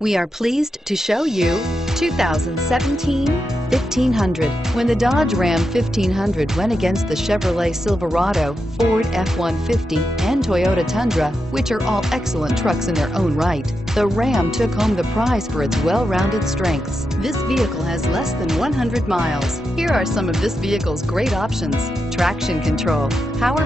We are pleased to show you 2017 1500. When the Dodge Ram 1500 went against the Chevrolet Silverado, Ford F-150, and Toyota Tundra, which are all excellent trucks in their own right, the Ram took home the prize for its well-rounded strengths. This vehicle has less than 100 miles. Here are some of this vehicle's great options. Traction control, power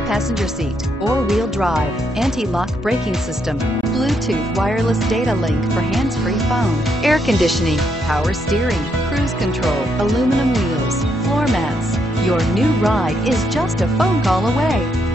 passenger seat, four-wheel drive, anti-lock braking system, Bluetooth wireless data link for hands-free phone, air conditioning, power steering, cruise control, aluminum wheels, floor mats. Your new ride is just a phone call away.